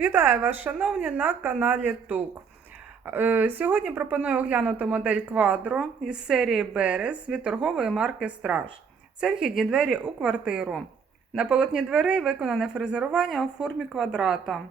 Вітаю вас, шановні, на каналі ТУК. Е, Сьогодні пропоную оглянути модель Quadro із серії Берес від торгової марки Страж. Це вхідні двері у квартиру. На полотні дверей виконане фрезерування у формі квадрата.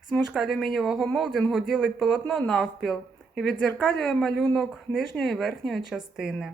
Смужка алюмінієвого молдингу ділить полотно навпіл і відзеркалює малюнок нижньої і верхньої частини.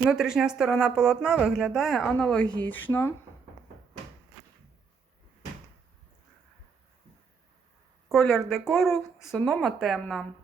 Внутрішня сторона полотна виглядає аналогічно. Колір декору сонома темна.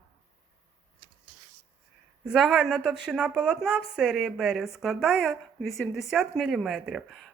Загальна товщина полотна в серії Беріс складає 80 мм.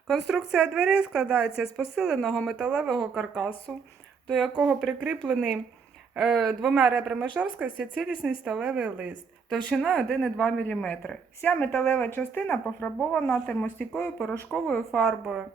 Конструкція дверей складається з посиленого металевого каркасу, до якого прикріплений е, двома ребрами жорсткості цілісний сталевий лист товщиною 1,2 мм. Вся металева частина пофарбована термостійкою порошковою фарбою.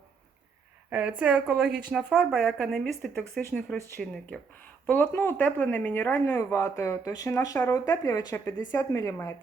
Е, Це екологічна фарба, яка не містить токсичних розчинників. Полотно утеплене мінеральною ватою, товщина шару утеплювача 50 мм.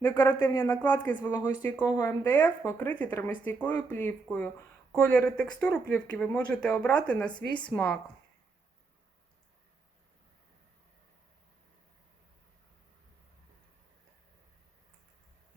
Декоративні накладки з вологостійкого МДФ покриті термостійкою плівкою. Колір і текстуру плівки ви можете обрати на свій смак.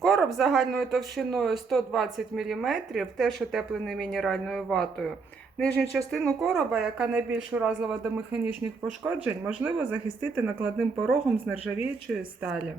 Короб загальною товщиною 120 мм, теж утеплений мінеральною ватою. Нижню частину короба, яка найбільш уразлива до механічних пошкоджень, можливо захистити накладним порогом з нержавіючої сталі.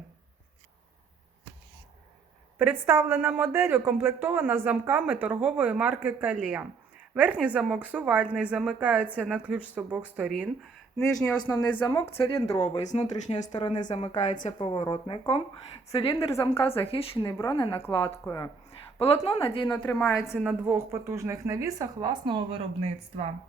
Представлена модель укомплектована замками торгової марки Калія. Верхній замок сувальний, замикається на ключ з обох сторін. Нижній основний замок циліндровий, з внутрішньої сторони замикається поворотником. Циліндр замка захищений броненакладкою. Полотно надійно тримається на двох потужних навісах власного виробництва.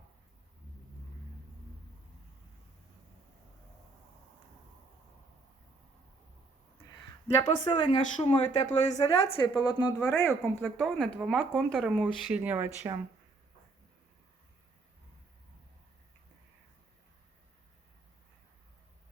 Для посилення шуму і теплоізоляції полотно дверей укомплектоване двома контурами ущільнювача.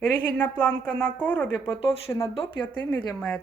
Рігільна планка на коробі потовщена до 5 мм.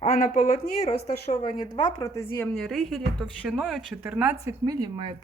А на полотні розташовані два протиз'ємні ригелі товщиною 14 мм.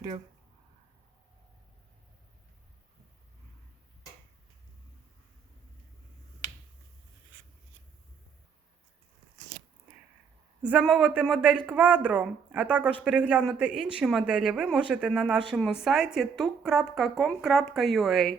Замовити модель квадро, а також переглянути інші моделі ви можете на нашому сайті tuk.com.ua.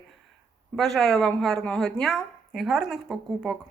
Бажаю вам гарного дня і гарних покупок.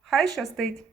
Хай щастить!